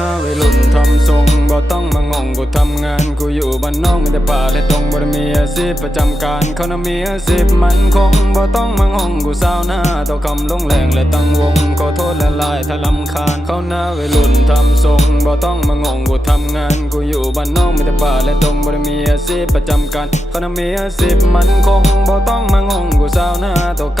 หน้าวัยรุ่นทำทรงบ่ต้องมางงกูทำงาน กูอยู่บ้านนอกม่ได้ป่าและตรงบ่ได้มีอาชีพประจำการเขาน่ะมีอาชีพมันคงบ่ต้องมางงกูสาวหน้าต่อคำลงแรงและตั้งวงขอโทษและลายถ้าลำคาญเขาหน้าวัยรุ่นทำทรงบ่ต้องมางงกูทำงาน กูอยู่บ้านนอกม่ได้ป่าและตรงบ่ได้มีอาชีพประจำการเขาน่ะมีอาชีพมันคงบ่ต้องมางงกูสาวหน้าต่อค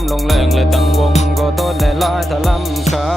ำลงแรงและตั้งวงขอโทษและลายถ้าลำคา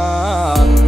ญ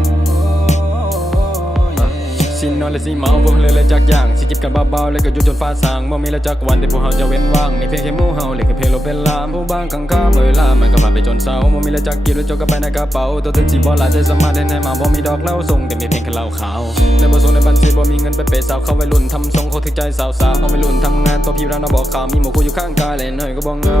สินอนและสิเมาบ่เลยเลยจักอย่างสิจิบกันเบาๆแล้วก็อยู่จนฟ้าสางบ่มีแล้วจักวันที่พวกเฮาจะเว้นว่างนี่เพียงแค่หมู่เฮาเล็กแค่เพลเป็นลามผู้บางข้างข้ามเวลามันก็ผ่านไปจนเศร้าบ่มีแล้วจักกินแล้วจกก็ไปในกระเป๋าตัวถึงสิบ่หลายใจสมารถได้แน่มาบ่มีดอกเหล้าส่งแต่มีเพียงแค่เหล้าขาวในบ่ส่งในบัญชีบ่มีเงินไปเปย์สาวเข้าวัยรุ่นทำทรงเขาถึงใจสาวๆเอาวัยรุ่นทำงานตัวพี่ร้านน่ะบอกข่าวมีหมู่คู่อยู่ข้างกายเลยหน่อยก็บ่เงา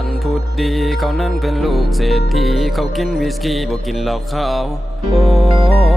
สันพูดดี เขานั้นเป็นลูกเศรษฐีเขากินวิสกี้บ่กินเหล้าขาว โอ้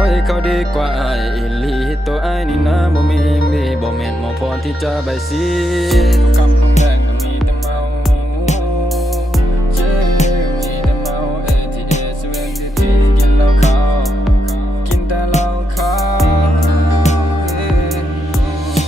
ยเขาดีกว่าไอ้อีหลีตัวไอ้นี่นะบ่มีมีบ่แม่นหมอพรที่จะใบสีคำลงแดงมีแต่เมาเย้มีแต่เมา ATS เอสเวนที่กินเหล้าขาวกินแต่เหล้าขาว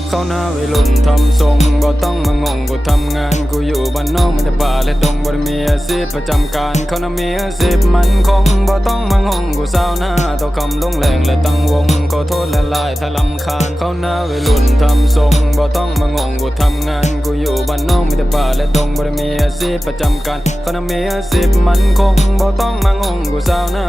เขาหน้าวัยรุ่นทำทรงบ่ต้อง งงกูทำงานกูอยู่บ้านนอกมันจะป่าและตรงบ่ได้มีอาชีพประจำการเขาน่ะมีอาชีพมันคงบ่ต้องมางงกูสาวหน้าต่อคำลงแรงและตั้งวงขอโทษและลายถ้าลำคาญเขาหน้าวัยรุ่นทำทรงบ่ต้องมางงกูทำงานกูอยู่บ้านนอกมีแต่ป่าและตรงบ่ได้มีอาชีพประจำการเขาน่ะมีอาชีพมันคงบ่ต้องมางงกูสาวหน้า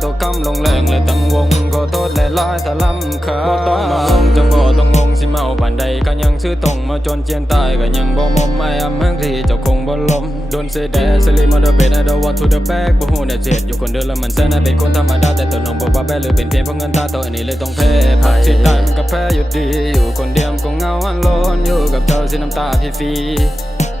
ต่อคำลงแรงและตั้งวงขอโทษและลายถ้าลำคาญบ่ต้องมางงจังบ่ต้องงงสิเมาปานใดก็ยังชื่อตรงมาจนเจียนตายก็ยังบ่มอมไม่อำมังที่เจ้าคงบ่ลมโดนเสยแดสลิมาเดเบดไอดอวัตทูเดอะแบกบ่ฮู้เนี่ยเจ็ดอยู่คนเดียวแล้วมันแสนน่าเป็นคนธรรมดาแต่ตัวน้องบอกว่าแบ้หรือเป็นเพียงเพราะเงินตาตัวอันนี้เลยต้องแพ้ผักที่ตายมันก็แพ้อยู่ดี อยู่คนเดียวก็เหงาอันโลนอยู่กับเจ้าสิน้ำตาพี่ฟรีๆ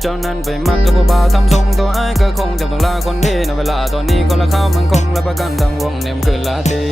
เจ้านั้นไปมักกับผู้บ่าวทำทรงตัวไอ้ายก็คงจะต้องลาคนดีในะเวลาตอนนี้คนละข้าวมันคงและประกันทั้งวงเนมคืนละตี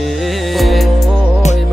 โ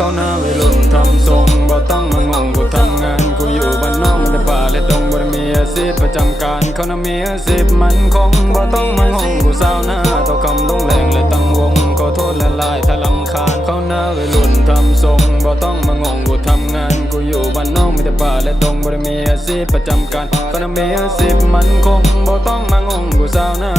เขาหน้าวัยรุ่นทำทรงบ่ต้องมางงกูทำงานกูอยู่บ้านนอกมันแต่ป่าและตรงบ่ได้มีอาชีพประจำการเขาน่ะมีอาชีพมันคงบ่ต้องมางงกูสาหน้าต่อคำลงแรงและตั้งวงขอโทษและลายถ้าลำคาญเขาหน้าวัยรุ่นทำทรงบ่ต้องมางงกูทำงานกูอยู่บ้านนอกมีแต่ป่าและตรงบ่ได้มีอาชีพประจำการเขาน่ะมีอาชีพมันคงบ่ต้องมางงกูสาหน้า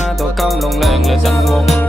ต่อคำลงแรงและตั้งวง